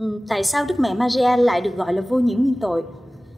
ừ, tại sao Đức Mẹ Maria lại được gọi là vô nhiễm nguyên tội?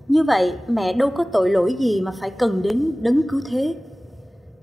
Như vậy, mẹ đâu có tội lỗi gì mà phải cần đến đấng cứu thế?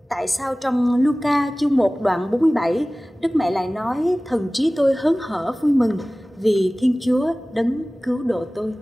Tại sao trong Luca chương 1 đoạn 47, Đức Mẹ lại nói thần trí tôi hớn hở vui mừng vì Thiên Chúa đấng cứu độ tôi?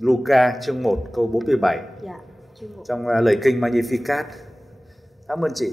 Luca chương 1 câu 47 Dạ, chương 1. trong uh, lời kinh Magnificat. Cảm ơn chị.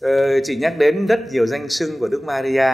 Ờ, chị nhắc đến rất nhiều danh xưng của Đức Maria.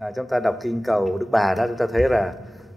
À, chúng ta đọc kinh cầu Đức Bà đó chúng ta thấy là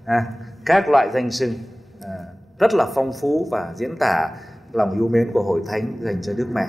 à, các loại danh xưng à, rất là phong phú và diễn tả lòng yêu mến của hội thánh dành cho Đức Mẹ.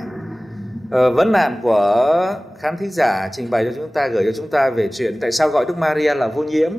à, vấn nạn của khán thính giả trình bày cho chúng ta gửi cho chúng ta về chuyện tại sao gọi Đức Maria là vô nhiễm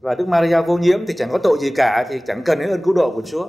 và Đức Maria vô nhiễm thì chẳng có tội gì cả thì chẳng cần đến ơn cứu độ của Chúa.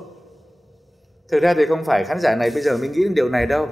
Thực ra thì không phải khán giả này bây giờ mình nghĩ đến điều này đâu.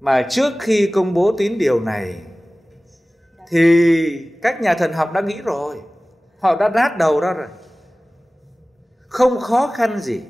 Mà trước khi công bố tín điều này thì các nhà thần học đã nghĩ rồi. Họ đã rát đầu ra rồi. Không khó khăn gì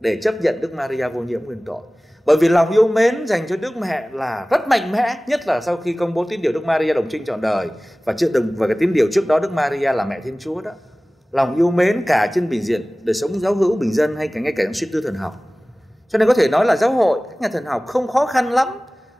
để chấp nhận Đức Maria vô nhiễm nguyên tội. Bởi vì lòng yêu mến dành cho Đức Mẹ là rất mạnh mẽ, nhất là sau khi công bố tín điều Đức Maria đồng trinh trọn đời và trước đừng và cái tín điều trước đó Đức Maria là mẹ Thiên Chúa đó. Lòng yêu mến cả trên bình diện đời sống giáo hữu bình dân hay cả ngay cả trong suy tư thần học. Cho nên có thể nói là giáo hội, các nhà thần học không khó khăn lắm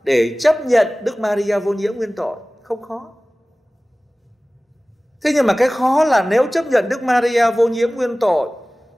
để chấp nhận Đức Maria vô nhiễm nguyên tội, không khó. Thế nhưng mà cái khó là nếu chấp nhận Đức Maria vô nhiễm nguyên tội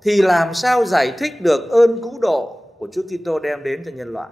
thì làm sao giải thích được ơn cứu độ của Chúa Kitô đem đến cho nhân loại.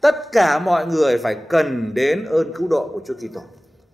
Tất cả mọi người phải cần đến ơn cứu độ của Chúa Kitô.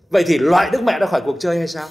Vậy thì loại Đức Mẹ ra khỏi cuộc chơi hay sao?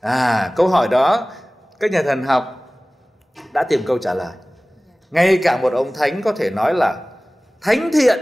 À, câu hỏi đó các nhà thần học đã tìm câu trả lời. Ngay cả một ông thánh có thể nói là thánh thiện,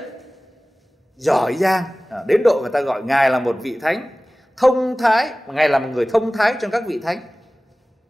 giỏi giang, à, đến độ người ta gọi ngài là một vị thánh thông thái, ngài là một người thông thái trong các vị thánh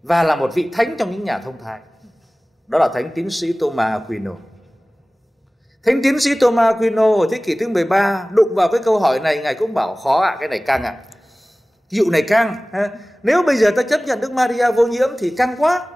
và là một vị thánh trong những nhà thông thái đó là thánh tiến sĩ Thomas Aquino. Thánh tiến sĩ Thomas Aquino ở thế kỷ thứ 13 đụng vào cái câu hỏi này ngài cũng bảo khó ạ, à, cái này căng ạ. À. Dụ này căng. Ha? Nếu bây giờ ta chấp nhận Đức Maria vô nhiễm thì căng quá.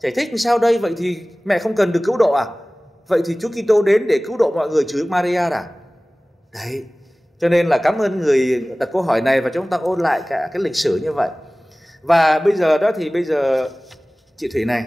Giải thích làm sao đây? Vậy thì mẹ không cần được cứu độ à? Vậy thì Chúa Kitô đến để cứu độ mọi người trừ Đức Maria à? Đấy. Cho nên là cảm ơn người đặt câu hỏi này và chúng ta ôn lại cả cái lịch sử như vậy. Và bây giờ đó thì bây giờ chị Thủy này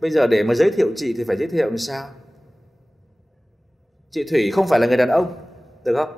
Bây giờ để mà giới thiệu chị thì phải giới thiệu làm sao? Chị Thủy không phải là người đàn ông, được không?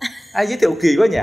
Ai giới thiệu kỳ quá nhỉ?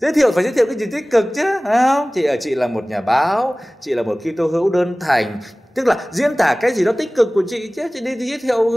Giới thiệu phải giới thiệu cái gì tích cực chứ, phải không? Chị ở chị là một nhà báo, chị là một Kitô hữu đơn thành, tức là diễn tả cái gì đó tích cực của chị chứ, chị đi giới thiệu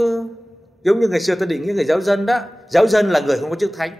giống như ngày xưa ta định nghĩa người giáo dân đó, giáo dân là người không có chức thánh.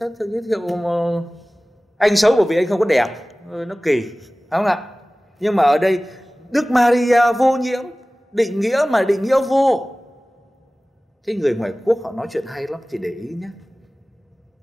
Sao tự giới thiệu mà anh xấu bởi vì anh không có đẹp, ừ, nó kỳ, phải không ạ? Nhưng mà ở đây Đức Maria vô nhiễm định nghĩa mà định nghĩa vô. Cái người ngoài quốc họ nói chuyện hay lắm chị để ý nhé.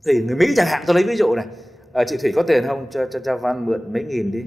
Thì người Mỹ chẳng hạn tôi lấy ví dụ này. À, chị Thủy có tiền không? Cho cho cho Văn mượn mấy nghìn đi.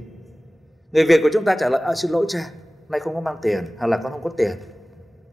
Người Việt của chúng ta trả lời à, xin lỗi cha nay không có mang tiền hoặc là con không có tiền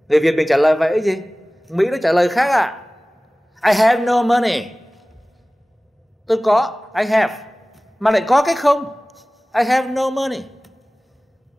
người Việt mình trả lời vậy gì Mỹ nó trả lời khác ạ à. I have no money tôi có I have mà lại có cái không I have no money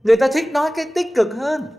Người ta thích nói cái tích cực hơn.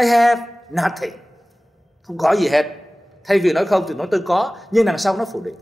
I have nothing. Không có gì hết. Thay vì nói không thì nói tôi có, nhưng đằng sau nó phủ định.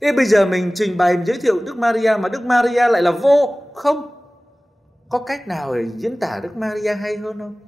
Thế bây giờ mình trình bày mình giới thiệu Đức Maria mà Đức Maria lại là vô, không. Có cách nào để diễn tả Đức Maria hay hơn không?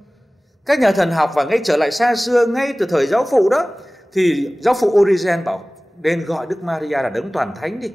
Các nhà thần học và ngay trở lại xa xưa, ngay từ thời giáo phụ đó, thì giáo phụ Origen bảo nên gọi Đức Maria là đấng toàn thánh đi.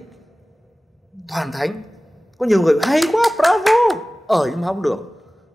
Toàn thánh. Có nhiều người hay quá, bravo! Ở nhưng mà không được.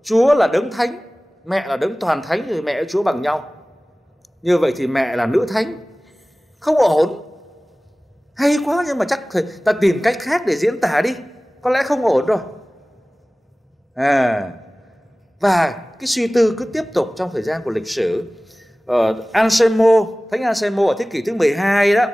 Chúa là đấng thánh mẹ là đấng toàn thánh rồi mẹ chúa bằng nhau. Như vậy thì mẹ là nữ thánh. Không ổn. Hay quá nhưng mà chắc ta tìm cách khác để diễn tả đi. Có lẽ không ổn rồi. À và cái suy tư cứ tiếp tục trong thời gian của lịch sử. Uh, Anselmo thánh Anselmo ở thế kỷ thứ 12 đó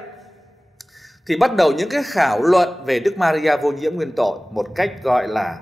thì bắt đầu những cái khảo luận về Đức Maria vô nhiễm nguyên tội một cách gọi là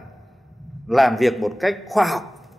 làm việc một cách khoa học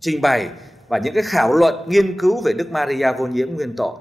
trình bày và những cái khảo luận nghiên cứu về Đức Maria vô nhiễm nguyên tội.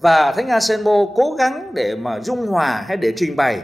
Và Thánh Anselmo cố gắng để mà dung hòa hay để trình bày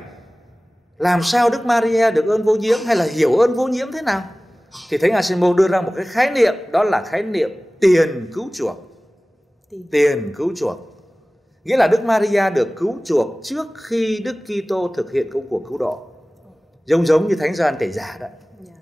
làm sao Đức Maria được ơn vô nhiễm hay là hiểu ơn vô nhiễm thế nào? Thì Thánh Anselmo đưa ra một cái khái niệm đó là khái niệm tiền cứu chuộc. Tiền. Cứu chuộc. Nghĩa là Đức Maria được cứu chuộc trước khi Đức Kitô thực hiện công cuộc cứu độ. Giống giống như thánh Gioan tẩy giả đó. Dạ.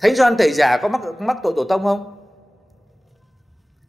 thánh Gioan tẩy giả có mắc mắc tội tổ tông không?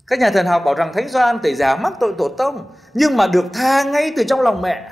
Các nhà thần học bảo rằng thánh Gioan tẩy giả mắc tội tổ tông nhưng mà được tha ngay từ trong lòng mẹ.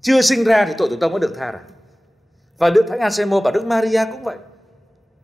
Chưa sinh ra thì tội tổ tông đã được tha rồi. Và đức thánh Anselmo và đức Maria cũng vậy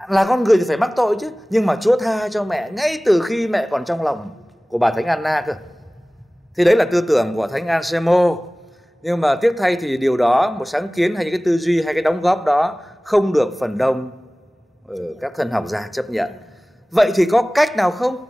là con người thì phải mắc tội chứ. Nhưng mà Chúa tha cho mẹ ngay từ khi mẹ còn trong lòng của bà thánh Anna cơ. Thì đấy là tư tưởng của thánh Anselmo. Nhưng mà tiếc thay thì điều đó, một sáng kiến hay những cái tư duy hay cái đóng góp đó không được phần đông ở các thần học giả chấp nhận. Vậy thì có cách nào không?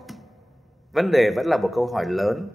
Vấn đề vẫn là một câu hỏi lớn.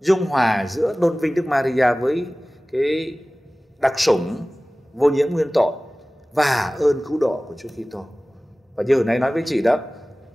Dung hòa giữa đôn vinh đức maria với cái đặc sủng vô nhiễm nguyên tội và ơn cứu độ của Chúa Kitô. Và như hồi nãy nói với chị đó,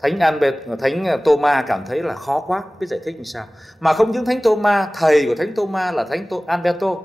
Thánh Albert, Thánh Thomas cảm thấy là khó quá, biết giải thích như sao. Mà không những Thánh Thomas, thầy của Thánh Thomas là Thánh Alberto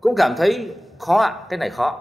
cũng cảm thấy khó ạ, cái này khó.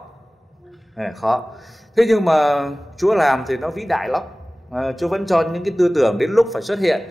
Này, khó. Thế nhưng mà Chúa làm thì nó vĩ đại lắm. À, Chúa vẫn cho những cái tư tưởng đến lúc phải xuất hiện.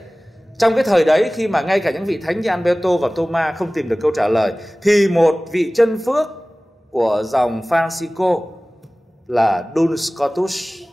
Trong cái thời đấy khi mà ngay cả những vị thánh như Alberto và Thomas không tìm được câu trả lời thì một vị chân phước của dòng Francisco là Dun Scotus.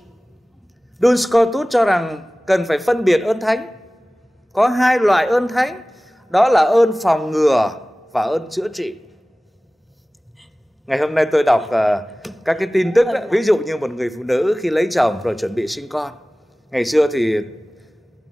Dun Scotus cho rằng cần phải phân biệt ơn thánh. Có hai loại ơn thánh, đó là ơn phòng ngừa và ơn chữa trị. Ngày hôm nay tôi đọc uh, các cái tin tức đó, ví dụ như một người phụ nữ khi lấy chồng rồi chuẩn bị sinh con. Ngày xưa thì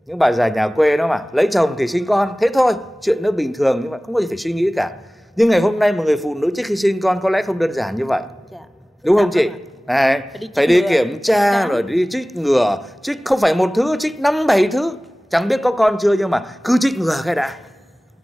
những bà già nhà quê đó mà lấy chồng thì sinh con thế thôi chuyện nó bình thường nhưng mà không có gì phải suy nghĩ cả nhưng ngày hôm nay một người phụ nữ trước khi sinh con có lẽ không đơn giản như vậy dạ. đúng không chị này phải đi, phải đi kiểm tra dạ. rồi đi trích ngừa trích không phải một thứ trích năm bảy thứ. Chẳng biết có con chưa nhưng mà cứ trích ngừa cái đã.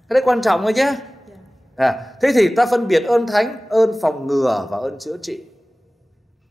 Cái đấy quan trọng rồi chứ dạ. à, thế thì ta phân biệt ơn thánh ơn phòng ngừa và ơn chữa trị.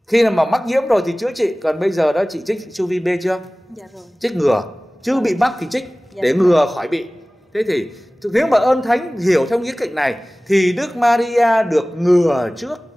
Khi nào mà mắc nhiễm rồi thì chữa trị. Còn bây giờ đó chị trích chu vi b chưa? Dạ rồi. trích ngừa. Chưa bị mắc thì trích dạ. để ngừa khỏi bị. Thế thì nếu mà ơn thánh hiểu theo nghĩa cạnh này thì đức maria được ngừa trước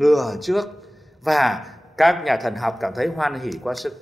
ngừa trước. Và các nhà thần học cảm thấy hoan hỉ quá sức.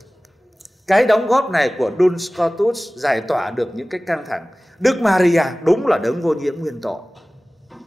Cái đóng góp này của Dun Scotus giải tỏa được những cái căng thẳng. Đức Maria đúng là đấng vô nhiễm nguyên tội.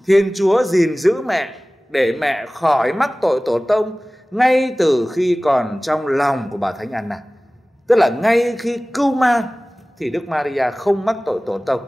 Thiên Chúa gìn giữ mẹ để mẹ khỏi mắc tội tổ tông ngay từ khi còn trong lòng của bà Thánh Anna. Tức là ngay khi cưu mang thì Đức Maria không mắc tội tổ tông.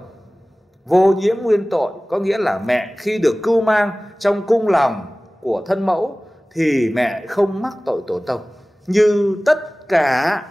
Vô nhiễm nguyên tội có nghĩa là mẹ khi được cưu mang trong cung lòng của thân mẫu thì mẹ không mắc tội tổ tông như tất cả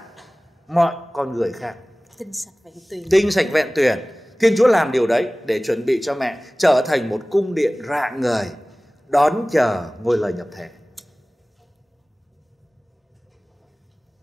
mọi con người khác. Tinh sạch vẹn tuyền. Tinh sạch vẹn tuyền. Thiên chúa làm điều đấy để chuẩn bị cho mẹ trở thành một cung điện rạng người đón chờ ngôi lời nhập thể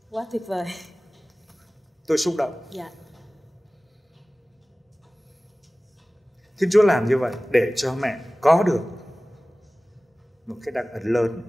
quá tuyệt vời. Tôi xúc động. Dạ. Thiên Chúa làm như vậy để cho mẹ có được một cái đặc ẩn lớn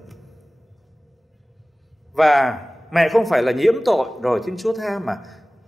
và mẹ không phải là nhiễm tội rồi Thiên Chúa tha mà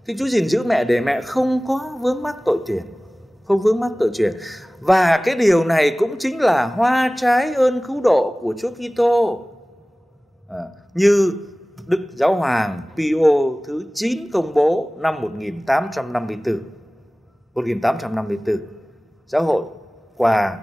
Thiên Chúa gìn giữ mẹ để mẹ không có vướng mắc tội truyền không vướng mắc tội truyền và cái điều này cũng chính là hoa trái ơn cứu độ của Chúa Kitô à, như Đức Giáo Hoàng Pio thứ 9 công bố năm 1854. 1854. Giáo hội quà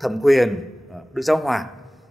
thẩm quyền à, Đức Giáo Hoàng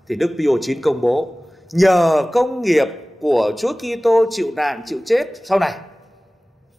thì Đức Pio 9 công bố, nhờ công nghiệp của Chúa Kitô chịu nạn, chịu chết. Sau này,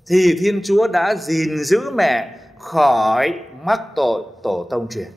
thì Thiên Chúa đã gìn giữ mẹ khỏi mắc tội tổ tông truyền.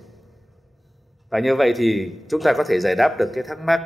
Và như vậy thì chúng ta có thể giải đáp được cái thắc mắc,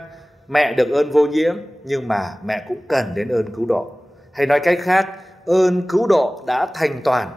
mẹ được ơn vô nhiễm, nhưng mà mẹ cũng cần đến ơn cứu độ. Hay nói cách khác, ơn cứu độ đã thành toàn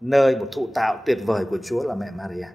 nơi một thụ tạo tuyệt vời của Chúa là mẹ Maria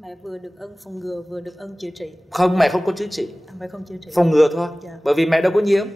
mẹ vừa được ơn phòng ngừa vừa được ơn chữa trị. Không mẹ không có chữa trị. À, mẹ không chữa trị. Phòng ngừa thôi. Dạ. bởi vì mẹ đâu có nhiễm.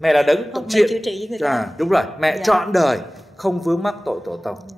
Mẹ là đấng tục chuyện chữa trị với người ta à, đúng rồi. Mẹ dạ. trọn đời không vướng mắc tội tổ tông. Dạ.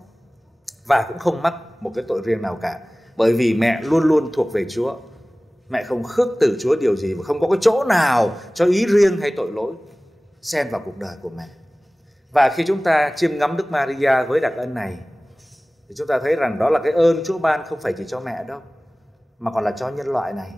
và cũng không mắc một cái tội riêng nào cả. Bởi vì mẹ luôn luôn thuộc về Chúa. Mẹ không khước từ Chúa điều gì và không có cái chỗ nào cho ý riêng hay tội lỗi. Xen vào cuộc đời của mẹ. Và khi chúng ta chiêm ngắm Đức Maria với đặc ân này thì chúng ta thấy rằng đó là cái ơn Chúa ban không phải chỉ cho mẹ đâu mà còn là cho nhân loại này.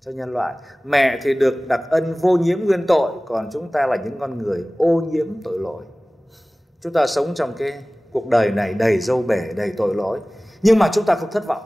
Cho nhân loại. Mẹ thì được đặc ân vô nhiễm nguyên tội còn chúng ta là những con người ô nhiễm tội lỗi. Chúng ta sống trong cái cuộc đời này đầy dâu bể, đầy tội lỗi. Nhưng mà chúng ta không thất vọng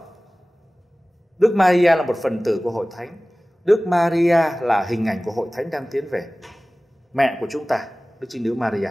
Đức Maria là một phần tử của hội thánh. Đức Maria là hình ảnh của hội thánh đang tiến về. Mẹ của chúng ta, Đức Trinh Nữ Maria,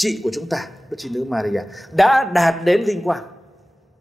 chị của chúng ta, Đức Trinh Nữ Maria đã đạt đến vinh quang.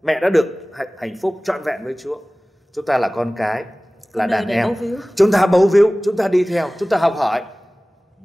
Mẹ đã được hạnh phúc trọn vẹn với Chúa. Chúng ta là con cái, là đàn em. Chúng ta bấu víu, chúng ta đi theo, chúng ta học hỏi.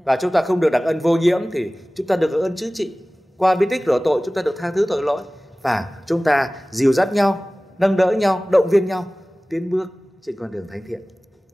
Và chúng ta không được đặc ân vô nhiễm thì chúng ta được ơn chữa trị. Qua bí tích rửa tội chúng ta được tha thứ tội lỗi và chúng ta dìu dắt nhau, nâng đỡ nhau, động viên nhau tiến bước trên con đường thánh thiện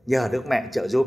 nhờ Đức Mẹ trợ giúp.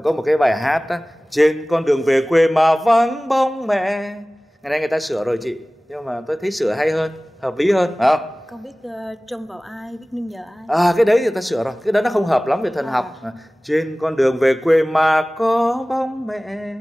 Có một cái bài hát đó, trên con đường về quê mà vắng bóng mẹ. Ngày nay người ta sửa rồi chị, nhưng mà tôi thấy sửa hay hơn, hợp lý hơn, phải không? Con biết uh, trông vào ai, biết nương nhờ ai. À cái đấy thì ta sửa rồi, cái đó nó không hợp lắm về thần à. học. À, trên con đường về quê mà có bóng mẹ,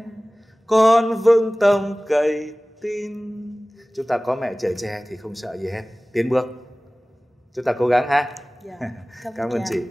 con vững tâm cậy tin. Chúng ta có mẹ chở che thì không sợ gì hết, tiến bước. Chúng ta cố gắng ha. Dạ, cảm ơn chị